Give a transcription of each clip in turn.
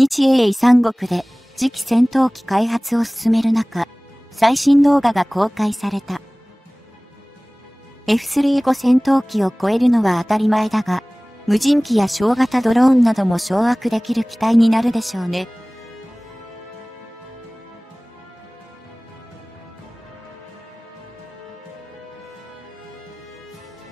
日英三国で次期戦闘機開発を進める中、最新動画が公開された。F35 戦闘機を超えるのは当たり前だが、無人機や小型ドローンなども掌握できる機体になるでしょうね。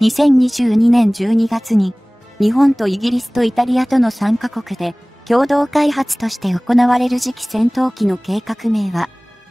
2022年12月に、日本とイギリスとイタリアとの3カ国で共同開発として行われる次期戦闘機の計画名は、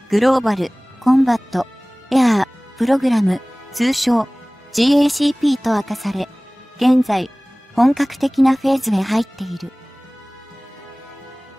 グローバル、コンバット、エアー、プログラム、通称 GACP と明かされ、現在、本格的なフェーズへ入っている。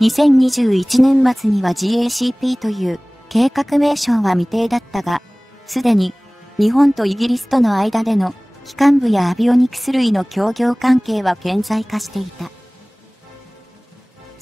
2021年末には GACP という計画名称は未定だったが、すでに日本とイギリスとの間での機関部やアビオニクス類の協業関係は顕在化していた。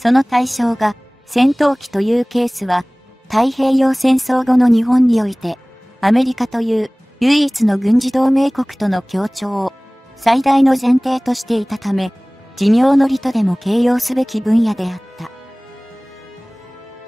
その対象が戦闘機というケースは太平洋戦争後の日本においてアメリカという唯一の軍事同盟国との協調を最大の前提としていたため寿命の利とでも形容すべき分野であった。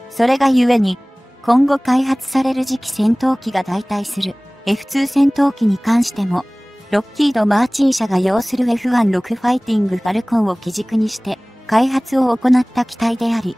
それがゆえに今後開発される次期戦闘機が代替する F2 戦闘機に関してもロッキード・マーチン社が擁する F1 6ファイティング・ファルコンを基軸にして開発を行った機体であり、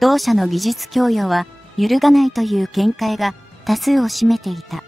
同社の技術供与は揺るがないという見解が多数を占めていた。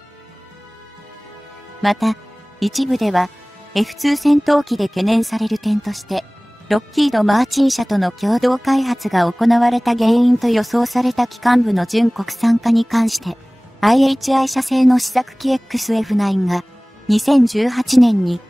また、一部では F2 戦闘機で懸念される点として、ロッキード・マーチン社との共同開発が行われた原因と予想された機関部の準国産化に関して、IHI 社製の試作機 XF9 が2018年に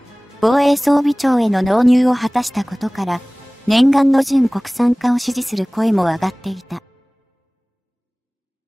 防衛装備庁への納入を果たしたことから、念願の準国産化を支持する声も上がっていた。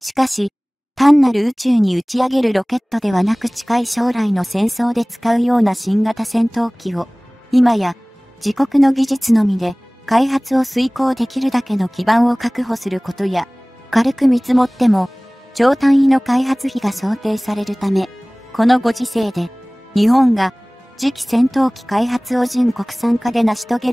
しかし、単なる宇宙に打ち上げるロケットではなく近い将来の戦争で使うような新型戦闘機を、今や自国の技術のみで開発を遂行できるだけの基盤を確保することや、軽く見積もっても、超単位の開発費が想定されるため、このご時世で日本が次期戦闘機開発を準国産化で成し遂げ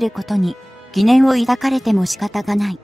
ることに疑念を抱かれても仕方がない。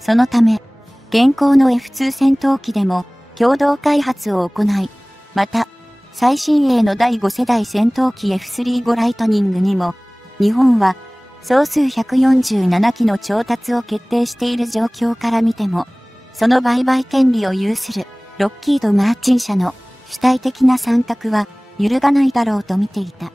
そのため、現行の F2 戦闘機でも共同開発を行い、また、最新鋭の第5世代戦闘機 F35 ライトニングにも、日本は総数147機の調達を決定している状況から見ても、その売買権利を有するロッキード・マーチン社の主体的な参画は揺るがないだろうと見ていた。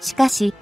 しかし、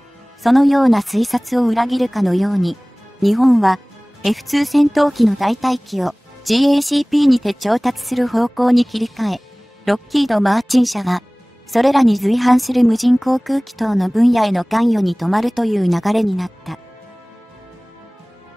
そのような推察を裏切るかのように、日本は F2 戦闘機の代替機を GACP にて調達する方向に切り替え、ロッキード・マーチン社が、それらに随伴する無人航空機等の分野への関与に止まるという流れになった。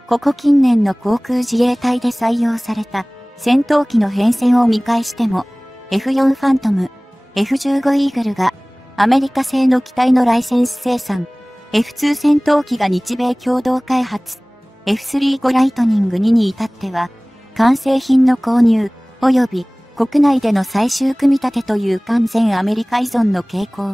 ここ近年の航空自衛隊で採用された戦闘機の変遷を見返しても、F4 ファントム、F15 イーグルがアメリカ製の機体のライセンス生産、F2 戦闘機が日米共同開発、F35 ライトニング2に至っては、完成品の購入、及び国内での最終組み立てという完全アメリカ依存の傾向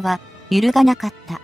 は揺るがなかった。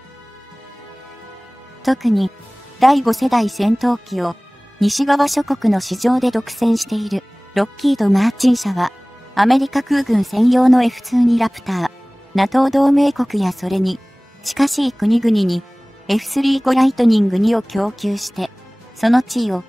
特に、第5世代戦闘機を西側諸国の市場で独占しているロッキード・マーチン社は、アメリカ空軍専用の F2 にラプター、NATO 同盟国やそれに近しい国々に F35 ライトニング2を供給して、その地位を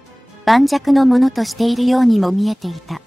盤石のものとしているようにも見えていた。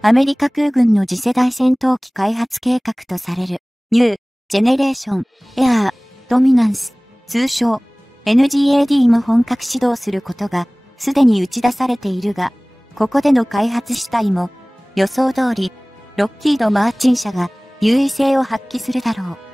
アメリカ空軍の次世代戦闘機開発計画とされるニュージェネレーションエアードミナンス通称 NGAD も本格始動することがすでに打ち出されているが、ここでの開発主体も予想通り、ロッキード・マーチン社が優位性を発揮するだろう。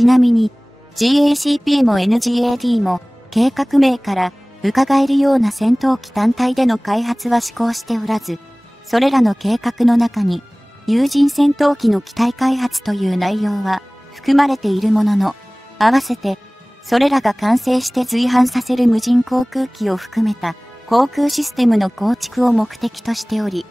ちなみに、GACP も NGAD も計画名から伺えるような戦闘機単体での開発は施行しておらず、それらの計画の中に、有人戦闘機の機体開発という内容は含まれているものの、合わせてそれらが完成して随伴させる無人航空機を含めた航空システムの構築を目的としており、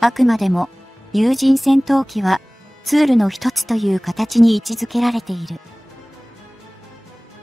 あくまでも有人戦闘機はツールの一つという形に位置づけられている。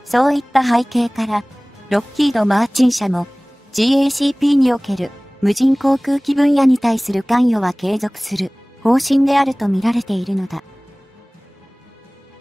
そういった背景から、ロッキード・マーチン社も GACP における無人航空機分野に対する関与は継続する方針であると見られているのだ。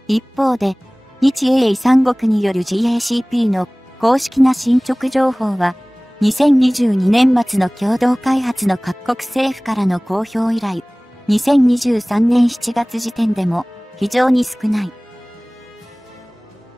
一方で、日英三国による GACP の公式な進捗情報は、2022年末の共同開発の各国政府からの公表以来、2023年7月時点でも非常に少ない。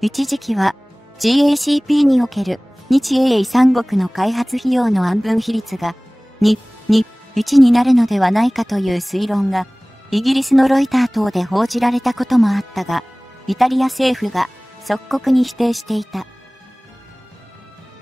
一時期は GACP における日英三国の開発費用の安分比率が2、2、1になるのではないかという推論がイギリスのロイター等で報じられたこともあったが、イタリア政府が即刻に否定していた。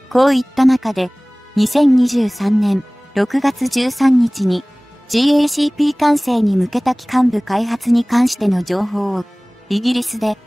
こういった中で、2023年6月13日に GACP 完成に向けた機関部開発に関しての情報を、イギリスで、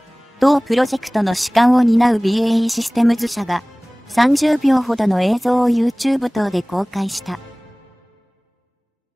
同プロジェクトの主管を担う BAE システムズ社が、30秒ほどの映像を YouTube 等で公開した。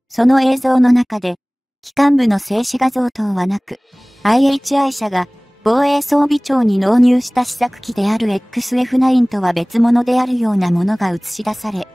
その映像の中で、機関部の静止画像等はなく、IHI 社が防衛装備庁に納入した試作機である XF9 とは別物であるようなものが映し出され、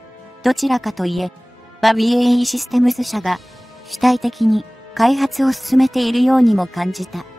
どちらかといえ、は BAE システムズ社が主体的に開発を進めているようにも感じた。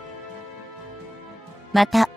また、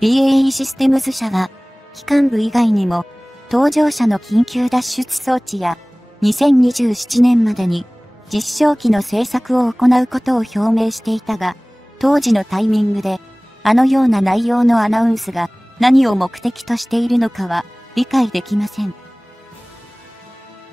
BAE システムズ社は、機関部以外にも、搭乗者の緊急脱出装置や、2027年までに実証機の製作を行うことを表明していたが、当時のタイミングであのような内容のアナウンスが何を目的としているのかは理解できません。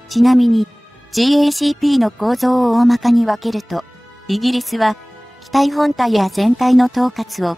ちなみに GACP の構造を大まかに分けると、イギリスは機体本体や全体の統括を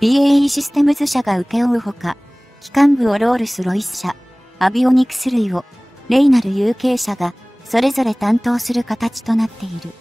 BAE システムズ社が請け負うほか、機関部をロールスロイス社、アビオニクス類をレイナル UK 社がそれぞれ担当する形となっている。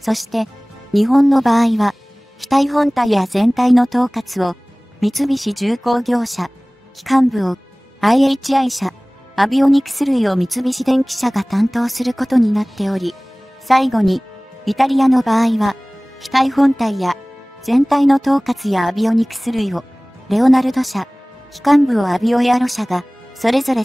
そして、日本の場合は、機体本体や全体の統括を、三菱重工業者、機関部を、IHI 社、アビオニクス類を三菱電機社が担当することになっており、最後に、イタリアの場合は、機体本体や全体の統括やアビオニクス類を、レオナルド社、機関部をアビオヤロ社が、それぞれ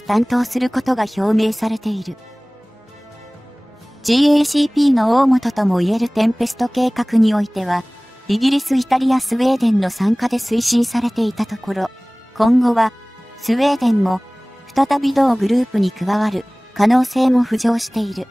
担当することが表明されている。GACP の大元とも言えるテンペスト計画においては、イギリス、イタリア、スウェーデンの参加で推進されていたところ、今後は、スウェーデンも、再び同グループに加わる可能性も浮上している。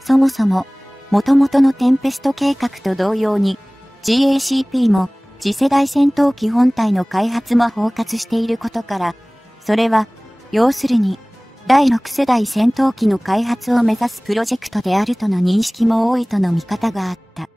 そもそも、元々のテンペスト計画と同様に、GACP も次世代戦闘機本体の開発も包括していることから、それは、要するに、第6世代戦闘機の開発を目指すプロジェクトであるとの認識も多いとの見方があった。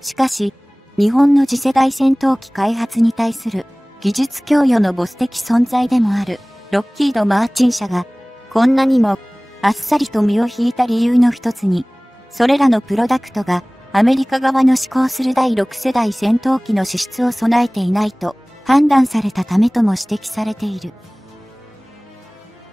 しかし、日本の次世代戦闘機開発に対する技術供与のボス的存在でもあるロッキード・マーチン社がこんなにもあっさりと身を引いた理由の一つに、それらのプロダクトがアメリカ側の施行する第6世代戦闘機の資質を備えていないと判断されたためとも指摘されている。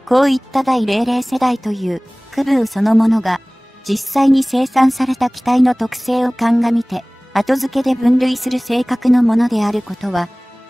こういった第00世代という区分そのものが実際に生産された機体の特性を鑑みて後付けで分類する性格のものであることは、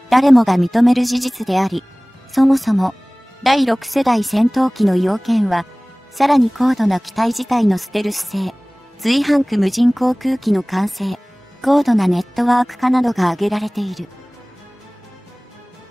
誰もが認める事実であり、そもそも、第6世代戦闘機の要件は、さらに高度な機体自体のステルス性、随伴区無人航空機の完成、高度なネットワーク化などが挙げられている。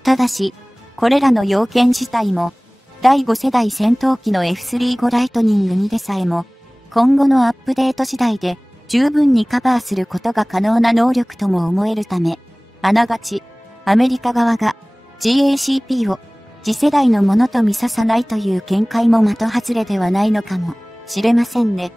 ただし、これらの要件自体も、第5世代戦闘機の F35 ライトニング2でさえも、今後のアップデート次第で十分にカバーすることが可能な能力とも思えるため、あながち、アメリカ側が GACP を次世代のものと見ささないという見解も的外れではないのかもしれませんね。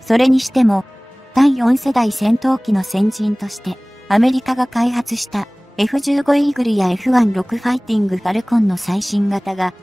それにしても、第4世代戦闘機の先人として、アメリカが開発した F15 イーグルや F16 ファイティングファルコンの最新型が、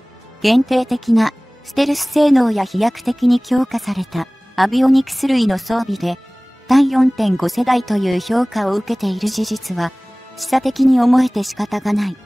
限定的なステルス性能や飛躍的に強化されたアビオニクス類の装備で、体4.5世代という評価を受けている事実は、示唆的に思えて仕方がない。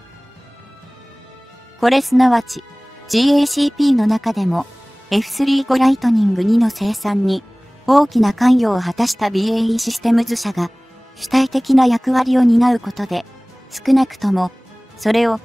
これすなわち、GACP の中でも F35 ライトニング2の生産に大きな関与を果たした BAE システムズ社が主体的な役割を担うことで、少なくとも、それを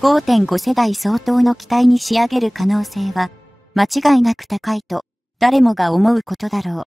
5.5世代相当の機体に仕上げる可能性は、間違いなく高いと、誰もが思うことだろ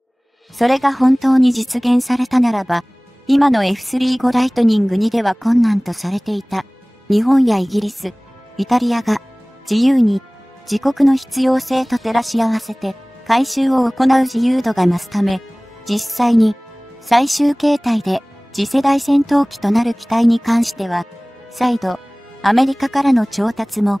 う。それが本当に実現されたならば、今の F35 ライトニング2では困難とされていた、日本やイギリス、イタリアが、自由に、自国の必要性と照らし合わせて、回収を行う自由度が増すため、実際に、最終形態で次世代戦闘機となる機体に関しては、再度、アメリカからの調達も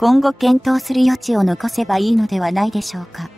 今後検討する余地を残せばいいのではないでしょうか。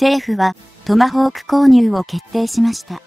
政府はトマホーク購入を決定しました。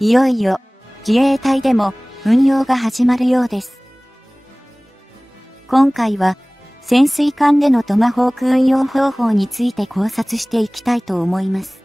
いよいよ自衛隊でも運用が始まるようです。今回は潜水艦でのトマホーク運用方法について考察していきたいと思います。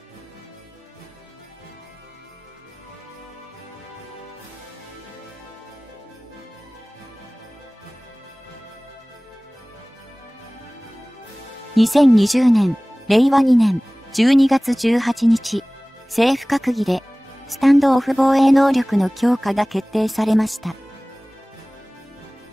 2020年令和2年12月18日、政府閣議で、スタンドオフ防衛能力の強化が決定されました。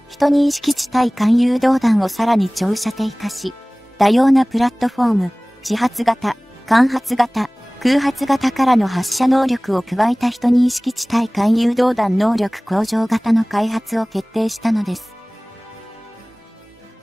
人認識地対艦誘導弾をさらに長射程化し、多様なプラットフォーム、自発型、間発型、空発型からの発射能力を加えた人認識地対艦誘導弾能力向上型の開発を決定したのです。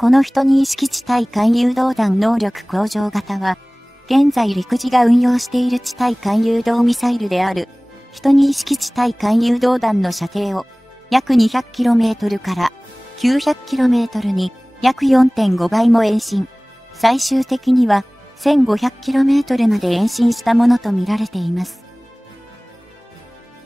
この人認識地対艦誘導弾能力向上型は、現在陸自が運用している地対艦誘導ミサイルである、人認識地対艦誘導弾の射程を約 200km から 900km に約4.5倍も延伸。最終的には 1500km まで延伸したものとみられています。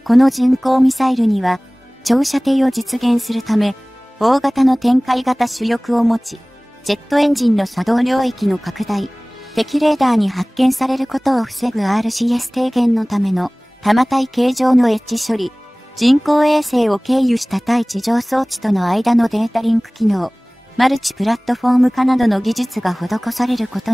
この巡航ミサイルには、長射程を実現するため、大型の展開型主翼を持ち、ジェットエンジンの作動領域の拡大、敵レーダーに発見されることを防ぐ RCS 低減のための多摩体形状のエッジ処理、人工衛星を経由した対地上装置との間のデータリンク機能、マルチプラットフォーム化などの技術が施されること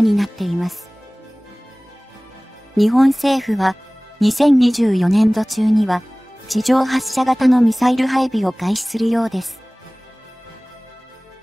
になっています。日本政府は2024年度中には地上発射型のミサイル配備を開始するようです。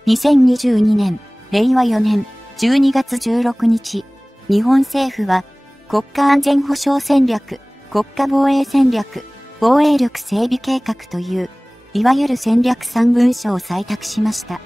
2022年、令和4年12月16日、日本政府は国家安全保障戦略、国家防衛戦略、防衛力整備計画という、いわゆる戦略3文書を採択しました。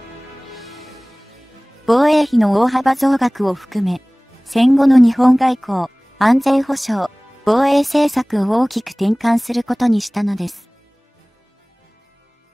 防衛費の大幅増額を含め、戦後の日本外交、安全保障、防衛政策を大きく転換することにしたのです。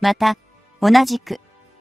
また、同じく、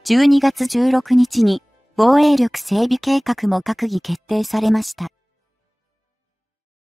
12月16日に防衛力整備計画も閣議決定されました。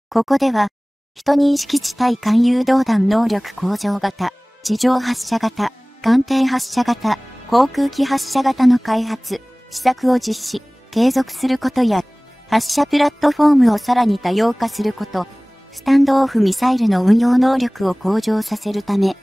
ここでは、人認識地対艦誘導弾能力向上型、地上発射型、艦艇発射型、航空機発射型の開発、施策を実施、継続することや、発射プラットフォームをさらに多様化すること、スタンドオフミサイルの運用能力を向上させるため、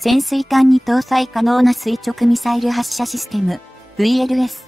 潜水艦に搭載可能な垂直ミサイル発射システム、VLS、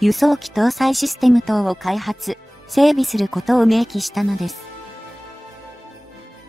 輸送機搭載システム等を開発、整備することを明記したのです。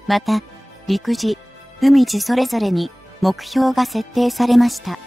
また、陸自、海地それぞれに目標が設定されました。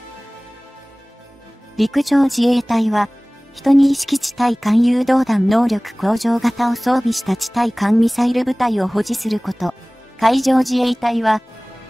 陸上自衛隊は、人に意識地対艦誘導弾能力向上型を装備した地対艦ミサイル部隊を保持すること。海上自衛隊は、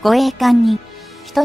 護衛艦に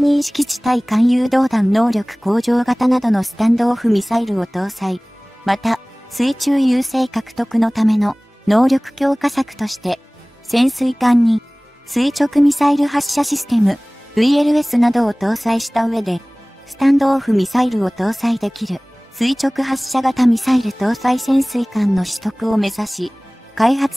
人認識地対艦誘導弾能力向上型などのスタンドオフミサイルを搭載。また、水中優勢獲得のための能力強化策として、潜水艦に垂直ミサイル発射システム VLS などを搭載した上で、スタンドオフミサイルを搭載できる垂直発射型ミサイル搭載潜水艦の取得を目指し、開発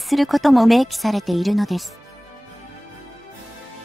することも明記されているのです。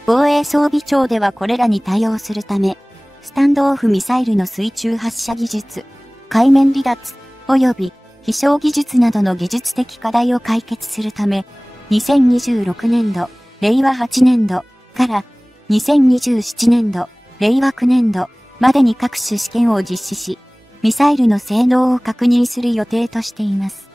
防衛装備庁ではこれらに対応するため、スタンドオフミサイルの水中発射技術、海面離脱、及び飛翔技術などの技術的課題を解決するため、2026年度、令和8年度から2027年度、令和9年度までに各種試験を実施し、ミサイルの性能を確認する予定としています。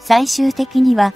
最終的には、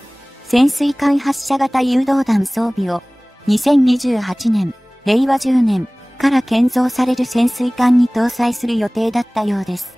潜水艦発射型誘導弾装備を2028年、令和10年から建造される潜水艦に搭載する予定だったようです。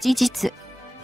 事実、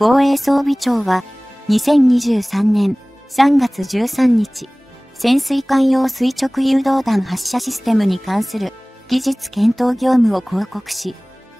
防衛装備庁は2023年3月13日、潜水艦用垂直誘導弾発射システムに関する技術検討業務を広告し、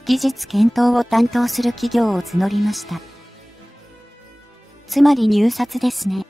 技術検討を担当する企業を募りました。つまり入札ですね。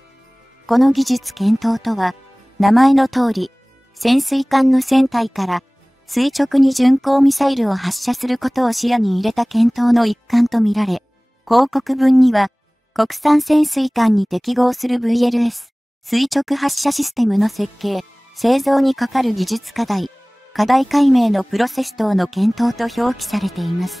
この技術検討とは、名前の通り、潜水艦の船体から垂直に巡航ミサイルを発射することを視野に入れた検討の一環とみられ、広告文には、国産潜水艦に適合する VLS、垂直発射システムの設計、製造にかかる技術課題、課題解明のプロセス等の検討と表記されています。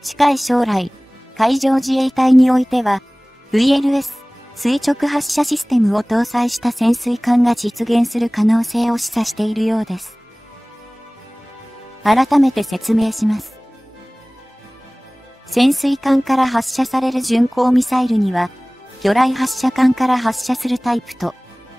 近い将来、海上自衛隊においては、VLS、垂直発射システムを搭載した潜水艦が実現する可能性を示唆しているようです。改めて説明します。潜水艦から発射される巡航ミサイルには、魚雷発射艦から発射するタイプと、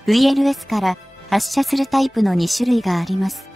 VLS から発射するタイプの2種類があります。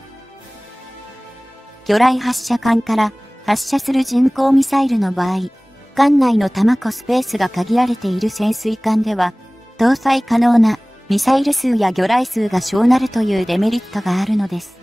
魚雷発射艦から発射する巡航ミサイルの場合、艦内の弾庫スペースが限られている潜水艦では、搭載可能なミサイル数や魚雷数が小なるというデメリットがあるのです。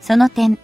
その点、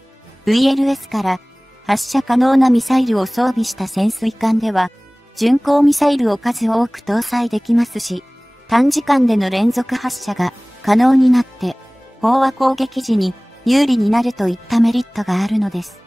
VLS から発射可能なミサイルを装備した潜水艦では、巡航ミサイルを数多く搭載できますし、短時間での連続発射が可能になって、飽和攻撃時に有利になるといったメリットがあるのです。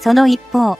その一方、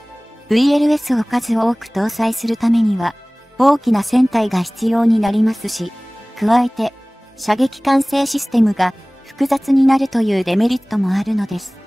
VLS を数多く搭載するためには、大きな船体が必要になりますし、加えて、射撃管制システムが複雑になるというデメリットもあるのです。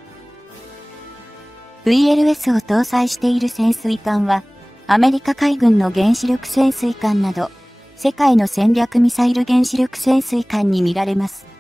VLS を搭載している潜水艦は、アメリカ海軍の原子力潜水艦など、世界の戦略ミサイル原子力潜水艦に見られます。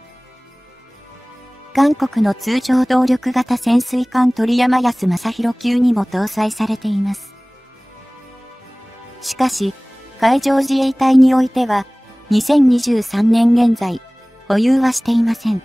韓国の通常動力型潜水艦鳥山安正宏級にも搭載されています。しかし、海上自衛隊においては、2023年現在、保有はしていません。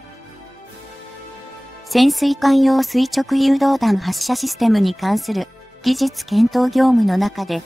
潜水艦用垂直誘導弾発射システムに関する技術検討業務の中で、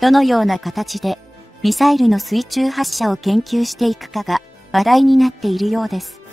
どのような形でミサイルの水中発射を研究していくかが話題になっているようです。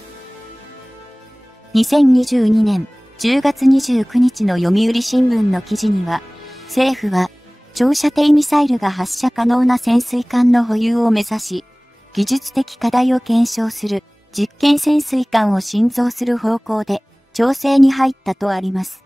2022年10月29日の読売新聞の記事には、政府は長射程ミサイルが発射可能な潜水艦の保有を目指し、技術的課題を検証する実験潜水艦を新造する方向で調整に入ったとあります。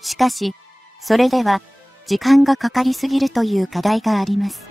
しかし、それでは、時間がかかりすぎるという課題があります。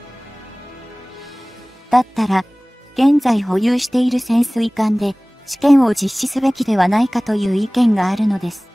だったら、現在保有している潜水艦で試験を実施すべきではないかという意見があるのです。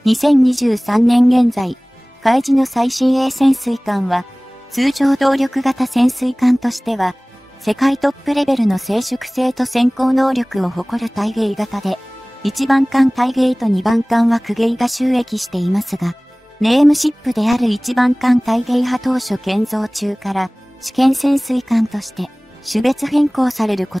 2023年現在、海事の最新鋭潜水艦は、通常動力型潜水艦としては、世界トップレベルの静粛性と先行能力を誇る対芸型で、1番艦対芸と2番艦は区芸が収益していますが、ネームシップである1番艦対芸派当初建造中から、試験潜水艦として種別変更されるこ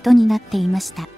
とになっていました。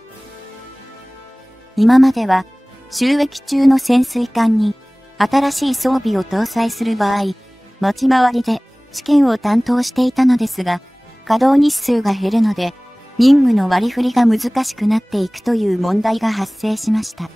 今までは、収益中の潜水艦に新しい装備を搭載する場合、持ち回りで試験を担当していたのですが、稼働日数が減るので、任務の割り振りが難しくなっていくという問題が発生しました。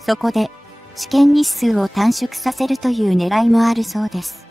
そこで、試験日数を短縮させるという狙いもあるそうです。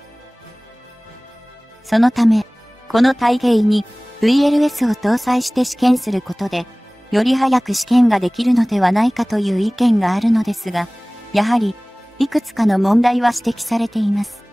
そのため、この体芸に VLS を搭載して試験することで、より早く試験ができるのではないかという意見があるのですが、やはり、いくつかの問題は指摘されています。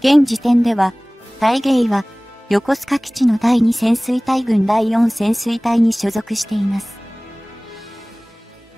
現時点では、大芸は、横須賀基地の第2潜水隊軍第4潜水隊に所属しています。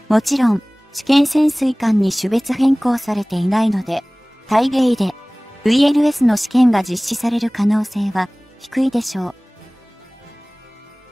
もちろん、試験潜水艦に種別変更されていないので、大芸で VLS の試験が実施される可能性は低いでしょう。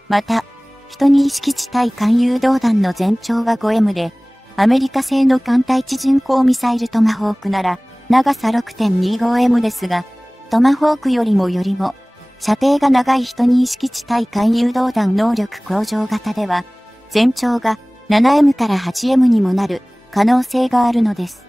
また、人に意識地対艦誘導弾の全長は 5M で、アメリカ製の艦隊地巡航ミサイルトマホークなら、長さ 6.25M ですが、トマホークよりもよりも、射程が長い人に意識地対艦誘導弾能力向上型では、全長が 7M から 8M にもなる可能性があるのです。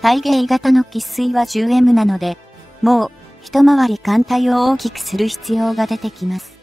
体芸型の喫水は 10M なので、もう一回り艦隊を大きくする必要が出てきます。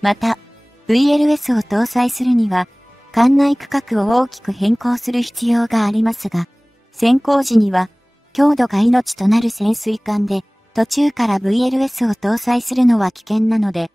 また、VLS を搭載するには、艦内区画を大きく変更する必要がありますが、先行時には、強度が命となる潜水艦で、途中から VLS を搭載するのは危険なので、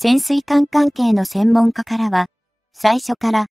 潜水艦関係の専門家からは、最初から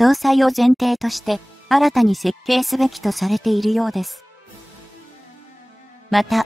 搭載を前提として新たに設計すべきとされているようです。また、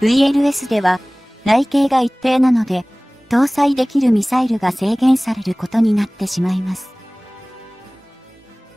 VLS では内径が一定なので、搭載できるミサイルが制限されることになってしまいます。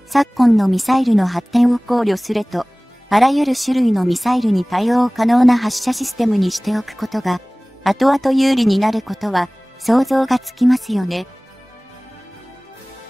昨今のミサイルの発展を考慮すると、あらゆる種類のミサイルに対応可能な発射システムにしておくことが、後々有利になることは想像がつきますよね。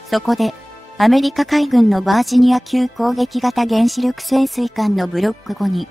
そこで、アメリカ海軍のバージニア級攻撃型原子力潜水艦のブロック後に、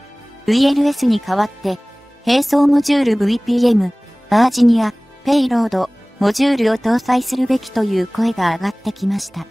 VLS に代わって、並走モジュール VPM、バージニア、ペイロード、モジュールを搭載するべきという声が上がってきました。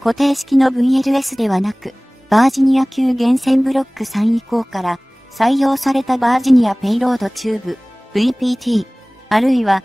固定式の VLS ではなく、バージニア級原潜ブロック3以降から採用されたバージニアペイロードチューブ VPT、あるいは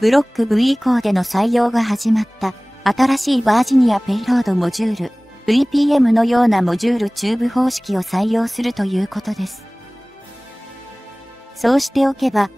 ブロック V 以降での採用が始まった新しいバージニアペイロードモジュール、VPM のようなモジュールチューブ方式を採用するということです。そうしておけば、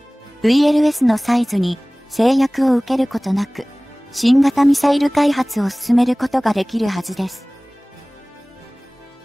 VLS のサイズに制約を受けることなく、新型ミサイル開発を進めることができるはずです。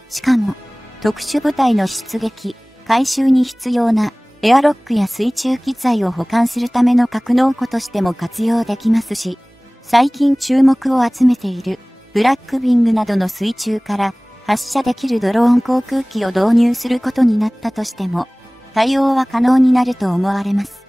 しかも、特殊部隊の出撃、回収に必要なエアロックや水中機材を保管するための格納庫としても活用できますし、最近注目を集めているブラックビングなどの水中から発射できるドローン航空機を導入することになったとしても、対応は可能になると思われます。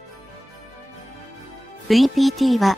VPT は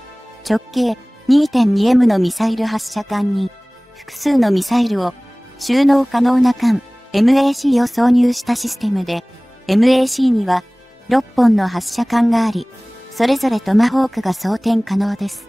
直径 2.2M のミサイル発射管に複数のミサイルを収納可能な管 MAC を挿入したシステムで MAC には6本の発射管があり、それぞれトマホークが装填可能です。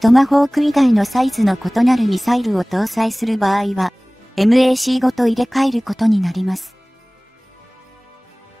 トマホーク以外のサイズの異なるミサイルを搭載する場合は、MAC ごと入れ替えることになります。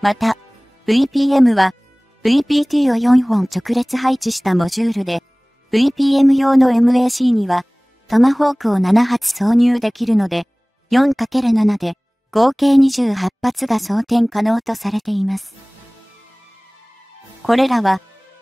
また、VPM は VPT を4本直列配置したモジュールで、VPM 用の MAC にはトマホークを7発挿入できるので、4×7 で合計28発が装填可能とされています。これらは、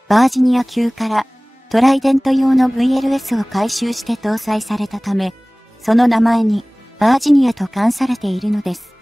バージニア級からトライデント用の VLS を回収して搭載されたため、その名前にバージニアと冠されているのです。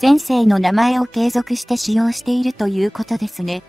前世の名前を継続して使用しているということですね。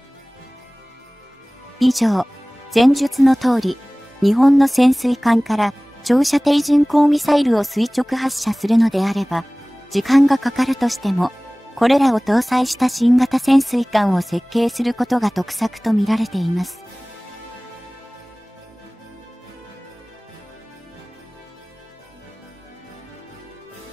以上、前述の通り、日本の潜水艦から長射程巡航ミサイルを垂直発射するのであれば、時間がかかるとしても、これらを搭載した新型潜水艦を設計することが得策とみられています。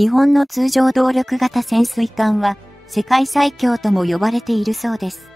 日本の通常動力型潜水艦は世界最強とも呼ばれているそうです。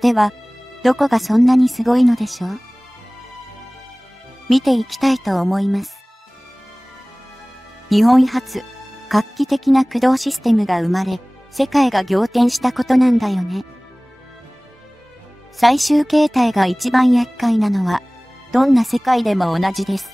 では、どこがそんなにすごいのでしょう？見ていきたいと思います。日本初、画期的な駆動システムが生まれ、世界が仰天したことなんだよね。最終形態が一番厄介なのは、どんな世界でも同じです。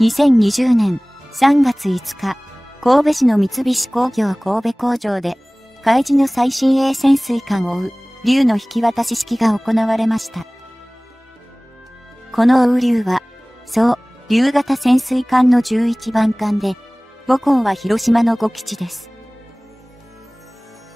2020年3月5日、神戸市の三菱工業神戸工場で、海事の最新鋭潜水艦を追う、竜の引き渡し式が行われました。このウ竜は、そう、竜型潜水艦の11番艦で、母港は広島の5基地です。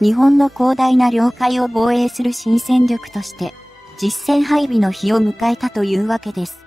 日本の広大な領海を防衛する新戦力として、実戦配備の日を迎えたというわけです。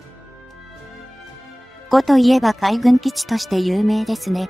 5といえば海軍基地として有名ですね。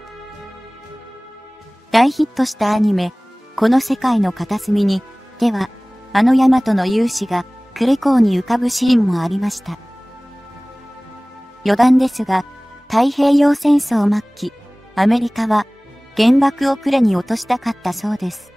大ヒットしたアニメ、この世界の片隅に、では、あのヤマトの勇士が呉港に浮かぶシーンもありました。余談ですが、太平洋戦争末期、アメリカは原爆を呉に落としたかったそうです。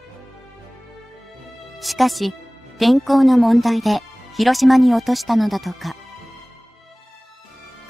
しかし、天候の問題で広島に落としたのだとか。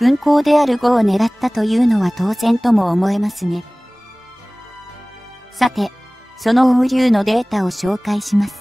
軍港である5を狙ったというのは当然とも思えますね。さて、その雨流のデータを紹介します。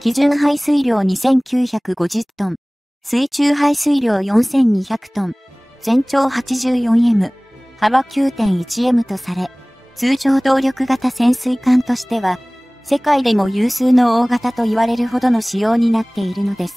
基準排水量2950トン、水中排水量4200トン、全長 84M、幅 9.1M とされ、通常動力型潜水艦としては、世界でも有数の大型と言われるほどの仕様になっているのです。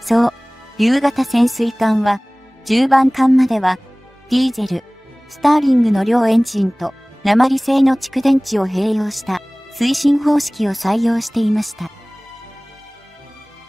そう、夕型潜水艦は、10番艦までは、ディーゼル、スターリングの両エンジンと、鉛製の蓄電池を併用した推進方式を採用していました。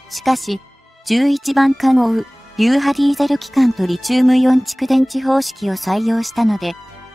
しかし、11番艦を追う、流波ディーゼル機関とリチウムイオン蓄電池方式を採用したので、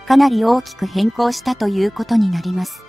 かなり大きく変更したということになります。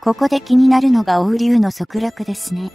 ここで気になるのがオウリュウの速力ですね。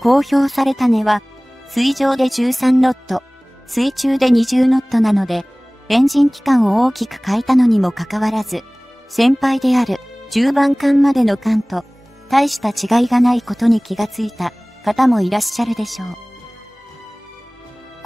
公表された値は、水上で13ノット、水中で20ノットなので、エンジン期間を大きく変えたのにもかかわらず、先輩である10番艦までの艦と、大した違いがないことに気がついた方もいらっしゃるでしょう。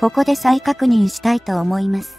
ここで再確認したいと思います。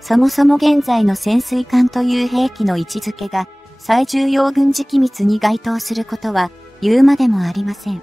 そもそも現在の潜水艦という兵器の位置づけが最重要軍事機密に該当することは言うまでもありません。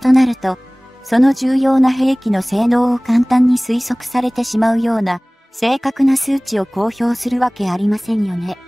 となると、その重要な兵器の性能を簡単に推測されてしまうような正確な数値を公表するわけありませんよね。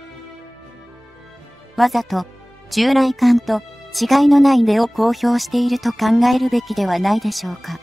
わざと従来艦と違いのない値を公表していると考えるべきではないでしょうか。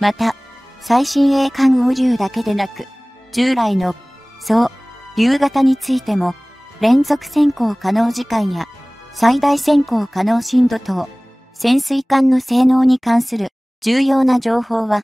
また、最新鋭艦欧流だけでなく、従来の、そう、流型についても、連続先行可能時間や最大先行可能深度等、潜水艦の性能に関する重要な情報は、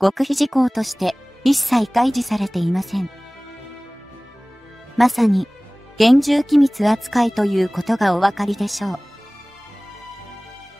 極秘事項として一切開示されていません。まさに、厳重機密扱いということがお分かりでしょう。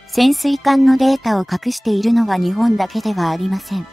潜水艦のデータを隠しているのは日本だけではありません。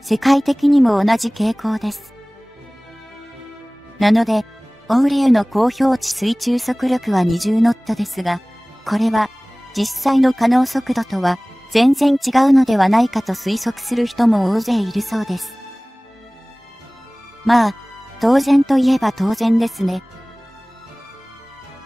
世界的にも同じ傾向です。なので、オウリュウの公表値水中速力は20ノットですが、これは実際の可能速度とは全然違うのではないかと推測する人も大勢いるそうです。まあ、当然といえば当然ですね。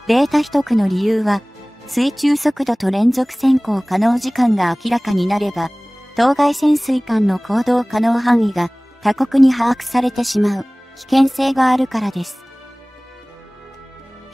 データ秘匿の理由は、水中速度と連続潜行可能時間が明らかになれば、当該潜水艦の行動可能範囲が他国に把握されてしまう危険性があるからです。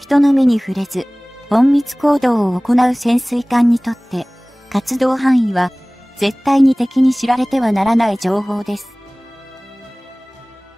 人の目に触れず、隠密行動を行う潜水艦にとって、活動範囲は絶対に敵に知られてはならない情報です。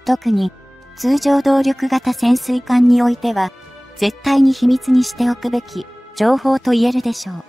特に、通常動力型潜水艦においては、絶対に秘密にしておくべき情報と言えるでしょう。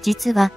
実は、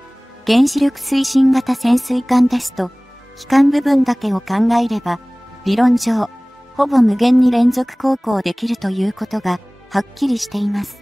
原子力推進型潜水艦ですと、機関部分だけを考えれば、理論上、ほぼ無限に連続航行できるということがはっきりしています。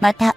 また、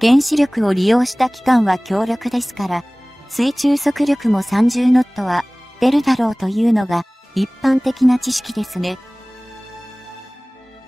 原子力を利用した機関は強力ですから、水中速力も30ノットは出るだろうというのが一般的な知識ですね。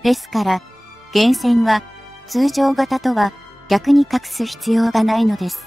ですから、源泉は通常型とは逆に隠す必要がないのです。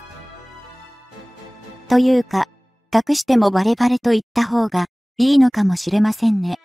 というか、隠してもバレバレと言った方がいいのかもしれませんね。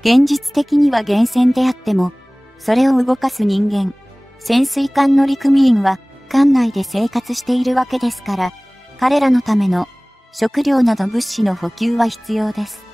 現実的には源泉であっても、それを動かす人間、潜水艦乗組員は艦内で生活しているわけですから、彼らのための食料など物資の補給は必要です。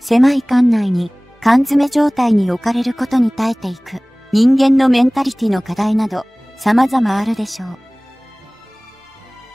狭い艦内に缶詰状態に置かれることに耐えていく人間のメンタリティの課題など様々あるでしょう。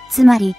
つまり、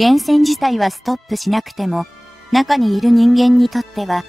源泉自体はストップしなくても、中にいる人間にとっては、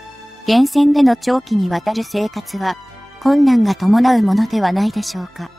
源泉での長期にわたる生活は困難が伴うものではないでしょうか。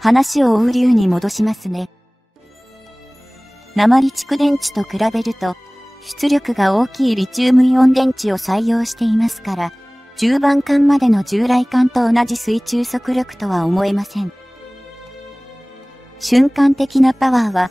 話を大流に戻しますね。鉛蓄電池と比べると、出力が大きいリチウムイオン電池を採用していますから、10番艦までの従来艦と同じ水中速力とは思えません。瞬間的なパワーは、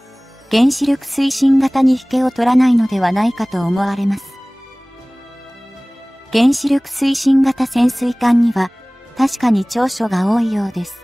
原子力推進型に引けを取らないのではないかと思われます。原子力推進型潜水艦には確かに長所が多いようです。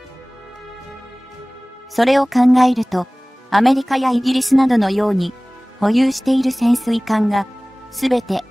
それを考えると、アメリカやイギリスなどのように保有している潜水艦がすべて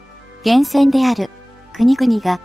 源泉である国々が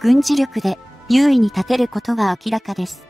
軍事力で優位に立てることは明らかです。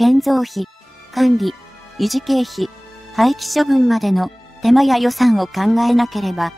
建造費、管理、維持経費、廃棄処分までの手間や予算を考えなければ、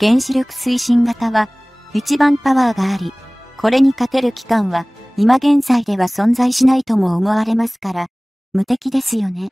原子力推進型は一番パワーがあり、これに勝てる機関は今現在では存在しないとも思われますから、無敵ですよね。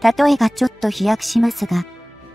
例えがちょっと飛躍しますが、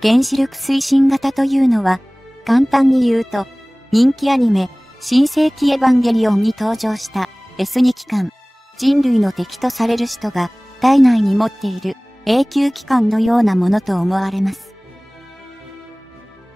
原子力推進型というのは、簡単に言うと、人気アニメ、新世紀エヴァンゲリオンに登場した S2 機関、人類の敵とされる人が体内に持っている永久期間のようなものと思われます。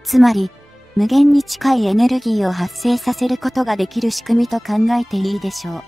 つまり、無限に近いエネルギーを発生させることができる仕組みと考えていいでしょう。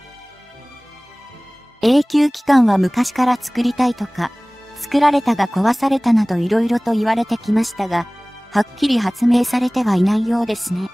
永久期間は昔から作りたいとか、作られたが壊されたなど色々と言われてきましたが、はっきり発明されてはいないようですね。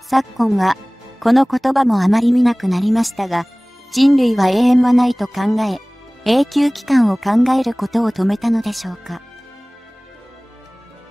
昨今はこの言葉もあまり見なくなりましたが、人類は永遠はないと考え、永久期間を考えることを止めたのでしょうか。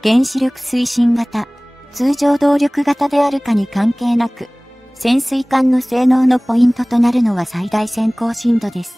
原子力推進型、通常動力型であるかに関係なく、潜水艦の性能のポイントとなるのは最大先行深度です。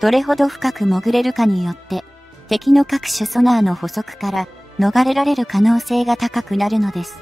どれほど深く潜れるかによって、敵の各種ソナーの補足から逃れられる可能性が高くなるのです。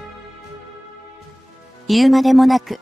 言うまでもなく、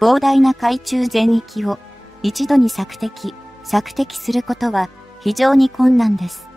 膨大な海中全域を一度に索敵、索敵することは非常に困難です。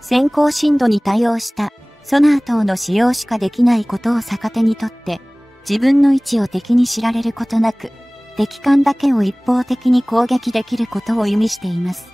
先行深度に対応したソナー等の使用しかできないことを逆手にとって、自分の位置を敵に知られることなく、敵艦だけを一方的に攻撃できることを意味しています。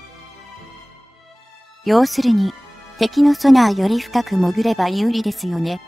要するに、敵のソナーより深く潜れば有利ですよね。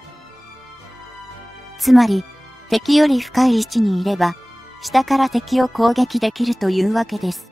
つまり、敵より深い位置にいれば、下から敵を攻撃できるというわけです。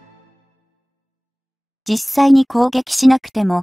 実際に攻撃しなくても、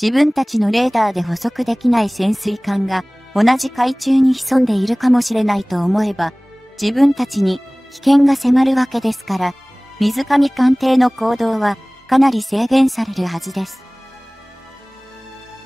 自分たちのレーダーで捕捉できない潜水艦が同じ海中に潜んでいるかもしれないと思えば、自分たちに危険が迫るわけですから、水上艦艇の行動はかなり制限されるはずです。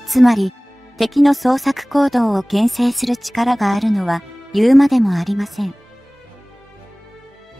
つまり、敵の捜索行動を牽制する力があるのは、言うまでもありません。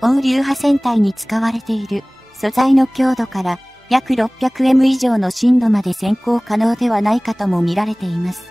欧流波船体に使われている素材の強度から約 600M 以上の深度まで先行可能ではないかとも見られています。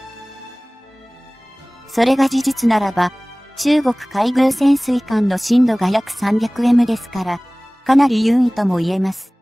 それが事実ならば、中国海軍潜水艦の深度が約 300M ですから、かなり優位とも言えます。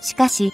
しかし、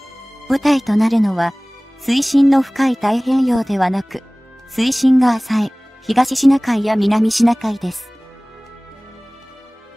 舞台となるのは、水深の深い太平洋ではなく、水深が浅い、東シナ海や南シナ海です。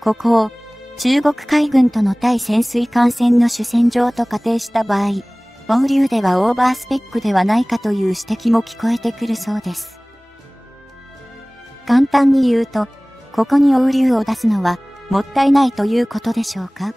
ここを、中国海軍との対潜水艦船の主戦場と仮定した場合、暴流ではオーバースペックではないかという指摘も聞こえてくるそうです。簡単に言うと、ここにオ流を出すのは、もったいないということでしょうか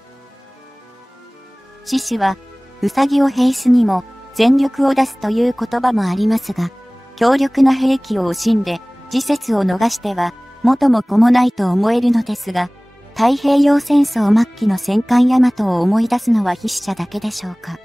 獅子は、うさぎを兵士にも全力を出すという言葉もありますが、強力な兵器を惜しんで、時節を逃しては、元も子もないと思えるのですが、太平洋戦争末期の戦艦大和を思い出すのは筆者だけでしょうか。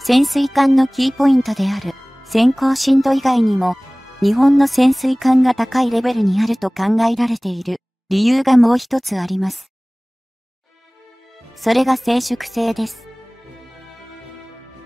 潜水艦のキーポイントである先行深度以外にも、日本の潜水艦が高いレベルにあると考えられている理由がもう一つあります。それが静粛性です。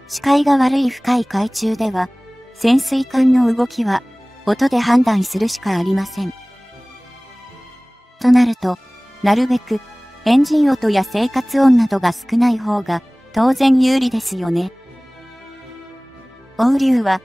視界が悪い深い海中では、潜水艦の動きは音で判断するしかありません。となると、なるべくエンジン音や生活音などが少ない方が当然有利ですよね。欧流は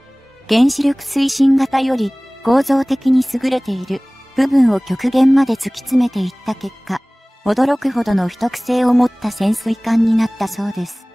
原子力推進型より構造的に優れている部分を極限まで突き詰めていった結果、驚くほどの秘匿性を持った潜水艦になったそうです。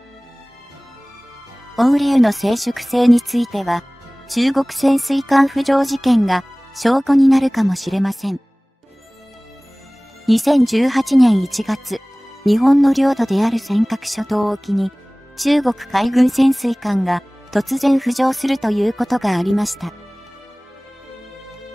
オウリュウの静粛性については、中国潜水艦浮上事件が証拠になるかもしれません。2018年1月、日本の領土である尖閣諸島沖に、中国海軍潜水艦が突然浮上するということがありました。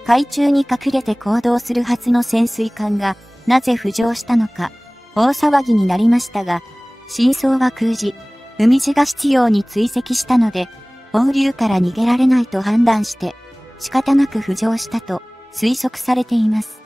海中に隠れて行動するはずの潜水艦がなぜ浮上したのか、大騒ぎになりましたが、真相は空示、海地が必要に追跡したので、放流から逃げられないと判断して、仕方なく浮上したと推測されています。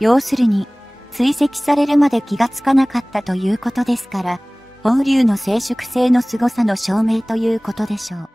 要するに、追跡されるまで気がつかなかったということですから、放流の静粛性の凄さの証明ということでしょう。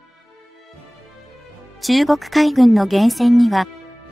中国海軍の源泉には、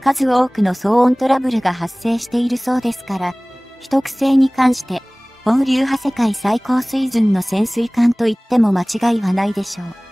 数多くの騒音トラブルが発生しているそうですから、秘匿性に関して、放流派世界最高水準の潜水艦と言っても間違いはないでしょう。